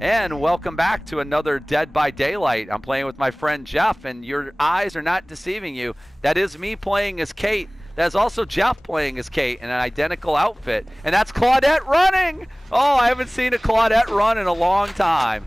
And welcome back to another Dead by Daylight. I'm playing with my friend Jeff, and your eyes are not deceiving you. That is me playing as Kate. That's also Jeff playing as Kate in an identical outfit. And that's Claudette running! Oh, I haven't seen a Claudette run in a long time.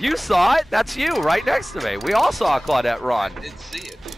You saw it. That's you right next to me. We all saw Claudette run. I did see it.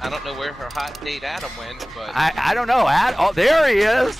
I don't know where her hot date Adam went, but I, I don't know. Ad, oh, there he is.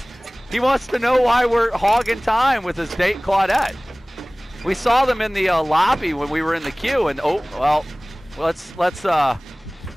He wants to know why we're hogging time with his date Claudette. We saw them in the uh, lobby when we were in the queue, and oh well, let's let's uh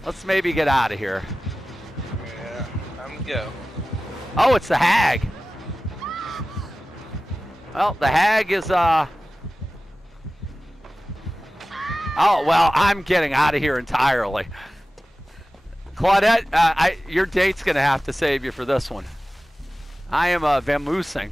let's maybe get out of here. yeah, I'm go. Oh, it's the hag. Well, the hag is uh. Oh well, I'm getting out of here entirely. Claudette, uh, I, your date's gonna have to save you for this one. I am uh, vamoosing.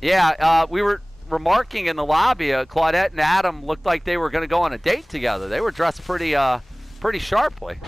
Yeah, uh, we were remarking in the lobby. Uh, Claudette and Adam looked like they were going to go on a date together. They were dressed pretty, uh, pretty sharply.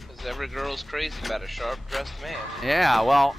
Because every girl's crazy about a sharp-dressed man. Yeah, well,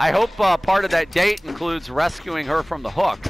I hope uh, part of that date includes rescuing her from the hook.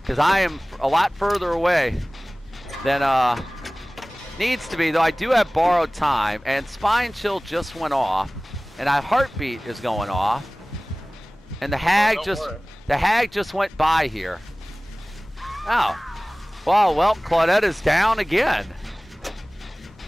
Because I am a lot further away than uh, needs to be, though I do have borrowed time, and Spine Chill just went off, and our heartbeat is going off, and the oh, hag don't just worry. the hag just went by here. Oh, well, well, Claudette is down again.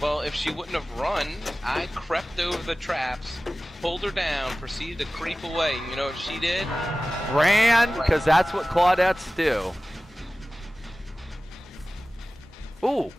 Well, if she wouldn't have run, I crept over the traps, pulled her down, proceeded to creep away. You know what she did? Ran, because that's what Claudettes do. Ooh,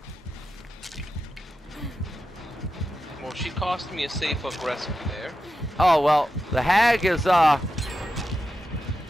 Well, she cost me a safe hook rescue there. Oh, well, the hag is, uh...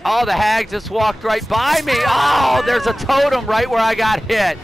Oh, the hag just walked right by me. Oh, there's a totem right where I got hit.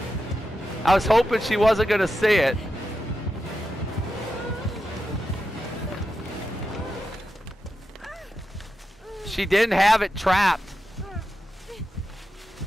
I was hoping she wasn't going to see it. She didn't have it trapped.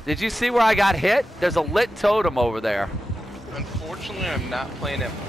Did you see where I got hit? There's a lit totem over there. Unfortunately, I'm not playing empathy.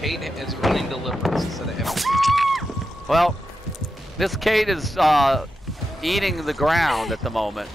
Kate is running deliverance instead of empathy. Well, this Kate is uh, eating the ground at the moment.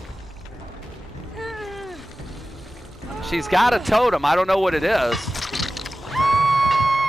She's got a totem. I don't know what it is.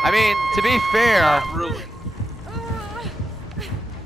I mean, to be fair,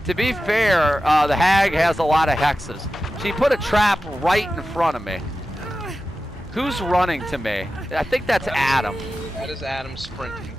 to be fair, uh, the hag has a lot of hexes. She put a trap right in front of me. Who's running to me? I think that's Adam. That is Adam sprinting.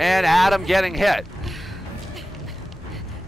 And Adam getting hit.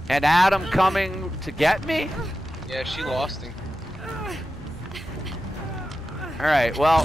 And Adam coming to get me? Yeah, she lost him. All right, well.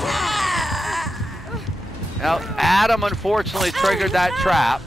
Now, Adam unfortunately triggered that trap.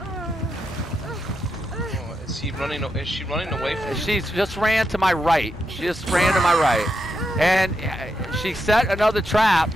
Oh, is he running? Is she running away from? She just ran to my right. She just ran to my right. And she set another trap.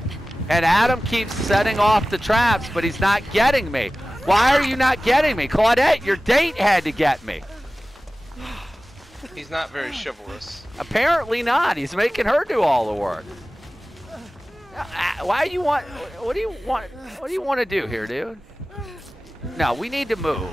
And Adam keeps setting off the traps, but he's not getting me. Why are you not getting me? Claudette, your date had to get me. He's not very chivalrous. Apparently not. He's making her do all the work. Uh, Why do you want? What do you want? What do you want to do here, dude? No, we need to move.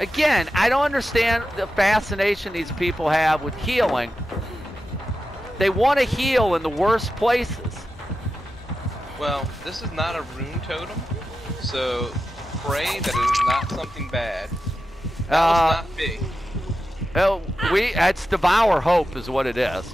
Again, I don't understand the fascination these people have with healing. They want to heal in the worst places. Well, this is not a rune totem, so pray that it is not something bad. That Uh, was not big. Oh, we it's devour hope is what it is.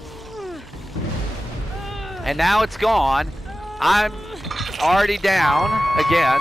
And now it's gone. I'm already down again.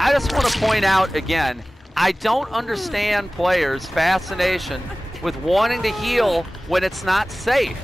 I just want to point out again, I don't understand players' fascination with wanting to heal when it's not safe.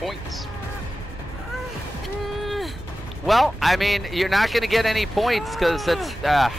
Points. Well, I mean, you're not going to get any points because it's. Uh,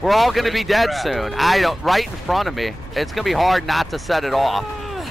we're all going to be dead soon. I don't. Right in front of me. It's going to be hard not to set it off. Uh,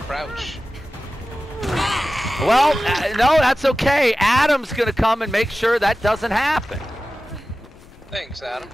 crouch. Well, uh, no, that's okay. Adam's going to come and make sure that doesn't happen. Thanks, Adam.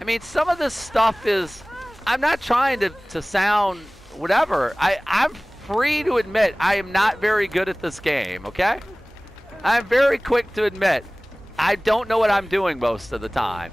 I mean, some of this stuff is I'm not trying to, to sound whatever. I, I'm free to admit I am not very good at this game, okay? I'm very quick to admit I don't know what I'm doing most of the time.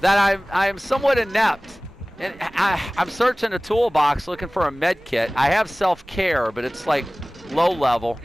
That I'm, I'm somewhat inept. And I, I'm searching a toolbox looking for a med kit. I have self-care, but it's like low level.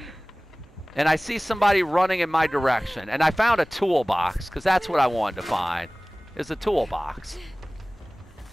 And I see somebody running in my direction. And I found a toolbox, because that's what I wanted to find, is a toolbox.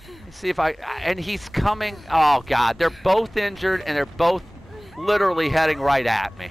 Let me see if I, and he's coming, oh God, they're both injured and they're both literally heading right at me.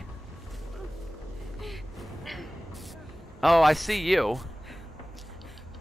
Oh, I see you.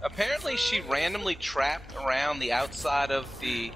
Apparently, she randomly trapped around the outside of the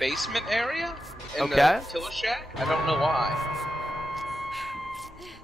basement area in Okay. the killer shack. I don't know why.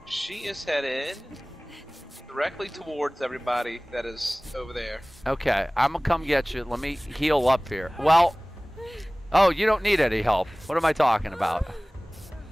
She is headed directly towards everybody that is over there. Okay, I'm gonna come get you. Let me heal up here. Well, oh, you don't need any help. What am I talking about?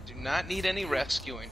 Do not need any rescuing.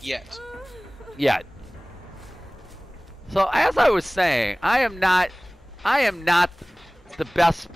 Yet. Yet. So as I was saying, I am not, I am not the best.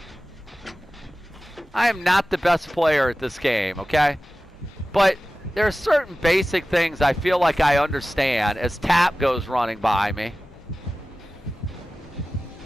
I am not the best player at this game. Okay, but there are certain basic things I feel like I understand as Tapp goes running by me.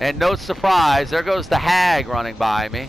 And no surprise, there goes the hag running by me.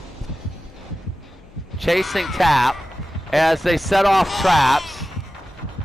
Chasing Tapp as they set off traps.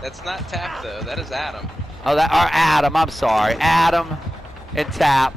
That's not Tapp though. That is Adam. Oh, that or Adam. I'm sorry, Adam and Tapp.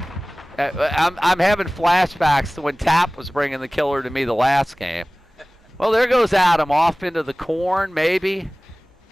Uh, I'm I'm having flashbacks to when Tapp was bringing the killer to me the last game. Well, there goes Adam off into the corn, maybe.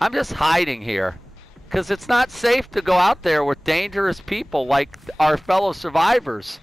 I'm just hiding here, because it's not safe to go out there with dangerous people like our fellow survivors.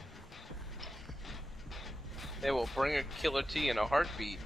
They will bring a killer T in a heartbeat.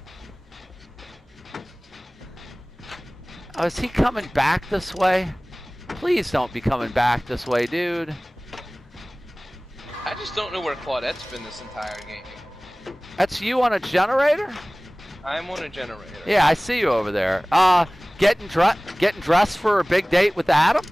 Oh, is he coming back this way? Please don't be coming back this way, dude. I just don't know where Claudette's been this entire game. That's you on a generator? I'm on a generator. Yeah, I see you over there. Uh, getting dre- getting dressed for a big date with Adam?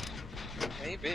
Maybe.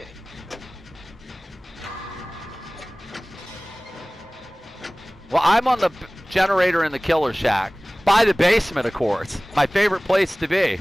Well, I'm on the generator in the killer shack. By the basement, of course. My favorite place to be.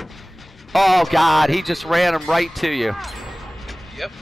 Oh, God, he just ran him right to you. Yep.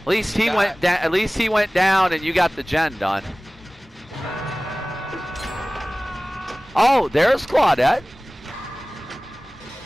At least he God. went down. At least he went down, and you got the gen done. Oh, there's Claudette.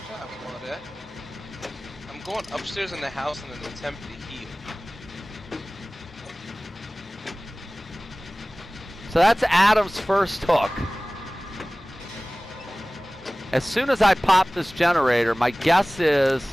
Shut up, Claudette. I'm going upstairs in the house in an attempt to heal. So that's Adam's first hook. As soon as I pop this generator, my guess is,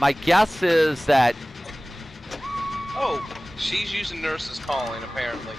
my guess is that Oh, she's using nurse's calling apparently.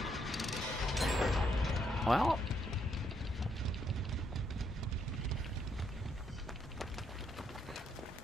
Well.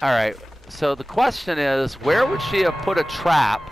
All right. So the question is, where would she have put a trap?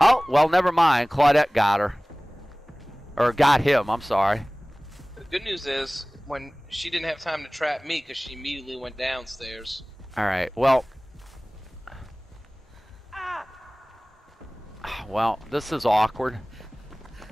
Oh, well, never mind. Claudette got her. Or got him, I'm sorry. The good news is, when she didn't have time to trap me because she immediately went downstairs. All right. Well. Well, this is awkward.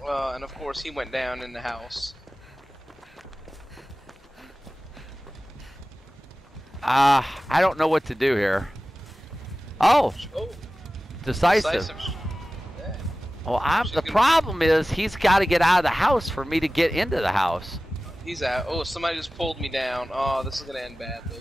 Uh, and of course, he went down in the house. Uh, I don't know what to do here. Oh, Oh, decisive. decisive. Well, I'm, She's the gonna- problem is he's got to get out of the house for me to get into the house. He's out. Oh, somebody just pulled me down. Oh, this is gonna end badly.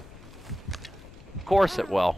Of course it will.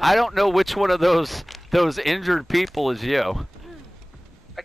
I don't know which one of those those injured people is you.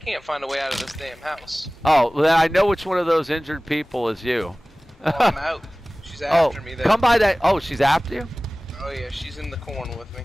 Can't find a way out of this damn house. Oh, then I know which one of those injured people is you. Oh, I'm out. She's oh, after me. There. come by that. Oh, she's after you. Oh yeah, she's in the corner with me.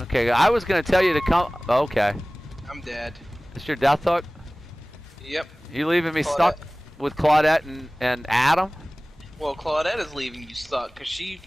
Okay, I was gonna tell you to come. Okay, I'm dead. it's your death hook. Yep. You leaving me Claudette. stuck with Claudette and, and Adam? Well, Claudette is leaving you stuck because she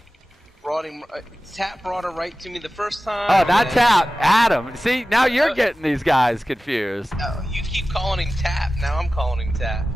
brought him. Uh, Tapp brought her right to me the first time. Oh, not Tapp, Adam. See, now you're Uh, getting these guys confused. No, you keep calling him Tapp. Now I'm calling him Tapp.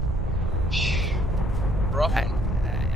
Rough I,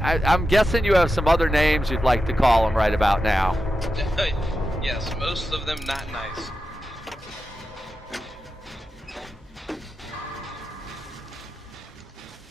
I, I'm guessing you have some other names you'd like to call him right about now. yes, most of them not nice.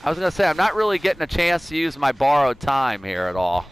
I was gonna say I'm not really getting a chance to use my borrowed time here at all.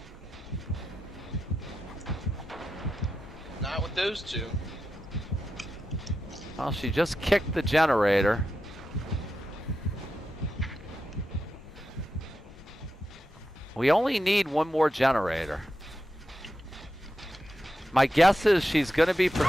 Not with those two. Well, she just kicked the generator. We only need one more generator. My guess is she's gonna be patrol.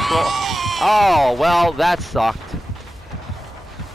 Oh, well, that sucked.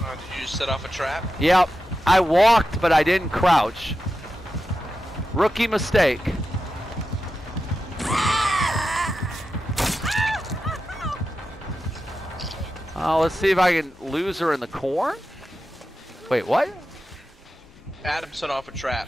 Uh, did you set off a trap? Yep. I walked, but I didn't crouch. Rookie mistake. Oh, let's see if I can lose her in the corn. Wait, what? Adam set off a trap.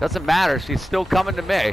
Doesn't matter. She's still coming to me.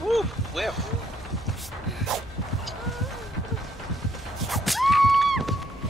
Woo! Whiff.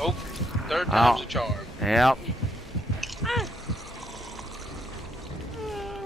Oh, third time's Oh. a charm. Yep.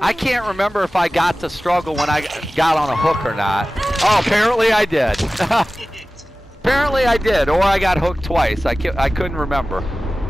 I can't remember if I got to struggle when I got on a hook or not. Oh, apparently I did. apparently I did, or I got hooked twice. I, I couldn't remember.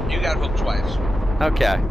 You got hooked twice. Okay.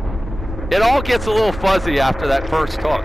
It all gets a little fuzzy after that first hook.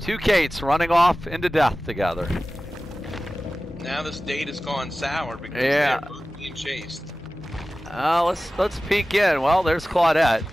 Two Kates running off into death together. Now this date has gone sour because Yeah. they're both being chased. Uh, let's let's peek in. Well, there's Claudette.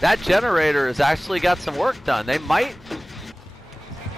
That generator has actually got some work done. They might.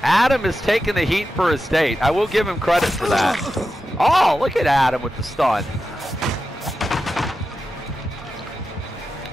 Adam is taking the heat for his date. I will give him credit for that. Oh, look at Adam with the stun.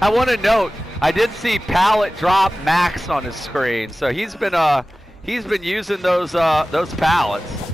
I want to note, I did see Pallet drop Max on his screen, so he's been uh he's been using those uh those pallets.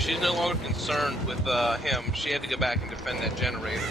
She's no longer concerned with uh, him. She had to go back and defend that generator.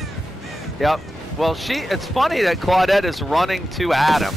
Yep. Well, she. It's funny that Claudette is running to Adam,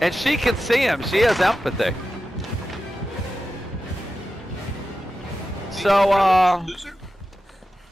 and she can see him. She has empathy. So, uh, Loser?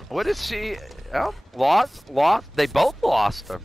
what is she? Oh, lost. Lost. They both lost her.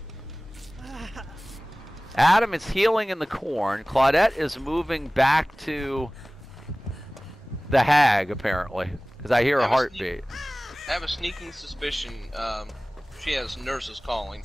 Adam is healing in the corn. Claudette is moving back to the hag, apparently, because I hear a was neat. heartbeat. I have a sneaking suspicion um, she has nurses calling.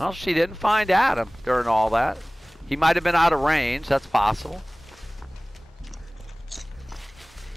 Well, she didn't find Adam during all that. He might have been out of range. That's possible.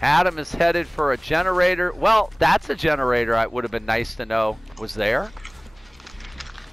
Adam is headed for a generator. Well, that's a generator. It would have been nice to know was there.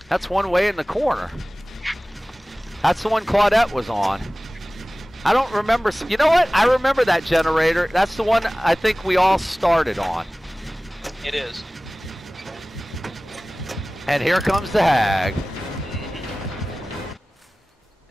That's one way in the corner. That's the one Claudette was on. I don't remember. You know what? I remember that generator. That's the one I think we all started on. It is. And here comes the hag. Mm-hmm.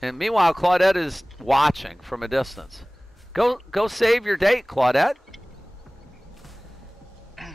And meanwhile, Claudette is watching from a distance. Go, go save your date, Claudette.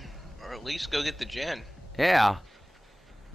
Or at least go get the gen. Yeah.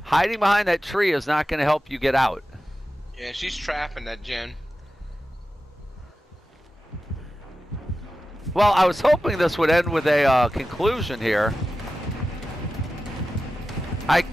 Hiding behind that tree is not going to help you get out. Yeah, she's trapping that gen. Well, I was hoping this would end with a uh, conclusion here. I,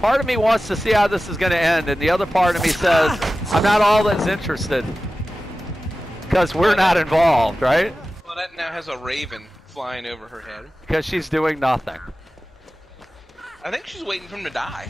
part of me wants to see how this is going to end, and the other part of me says I'm not all that's interested because we're not involved, right? Well, that now has a raven flying over her head. Because she's doing nothing. I think she's waiting for him to die.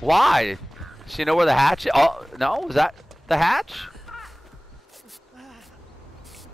Why? Does she know where the hatch? Oh no, Is that the hatch?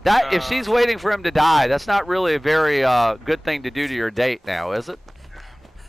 That if Uh. she's waiting for him to die, that's not really a very uh, good thing to do to your date now, is it?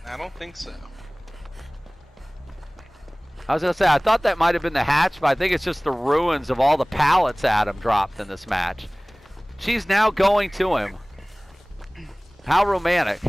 I don't think so. I was gonna say I thought that might have been the hatch, but I think it's just the ruins of all the pallets Adam dropped in this match. She's now going to him. How romantic.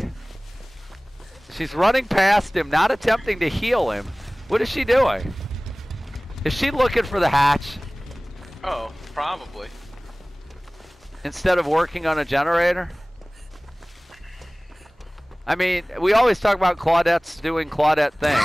She's running past him, not attempting to heal him. What is she doing? Is she looking for the hatch Oh, probably. Instead of working on a generator? I mean, we always talk about Claudette's doing Claudette things.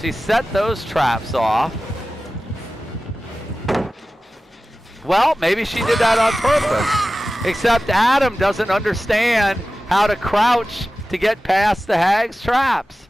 She set those traps off. Well, maybe she did that on purpose. Except Adam doesn't understand how to crouch to get past the hag's traps.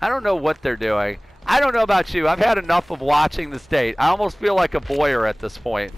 I don't know what they're doing. I don't know about you. I've had enough of watching the state. I almost feel like a voyeur at this point.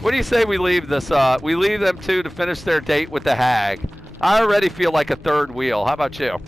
What do you say we leave this? Uh, we leave them two to finish their date with the hag. I already feel like a third wheel. How about you?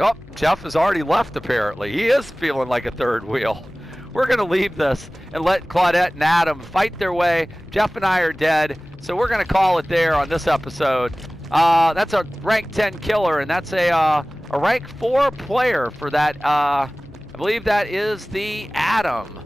Oh, Jeff has already left apparently. He is feeling like a third wheel. We're going to leave this and let Claudette and Adam fight their way. Jeff and I are dead, so we're going to call it there on this episode. Uh, that's a rank 10 killer, and that's a, uh, a rank 4 player for that. Uh, I believe that is the Adam,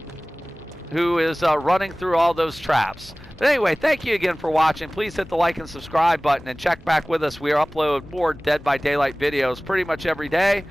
who is uh, running through all those traps. But anyway, thank you again for watching. Please hit the like and subscribe button and check back with us. We upload more Dead by Daylight videos pretty much every day.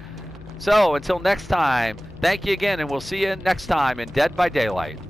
So until next time, thank you again, and we'll see you next time in Dead by Daylight.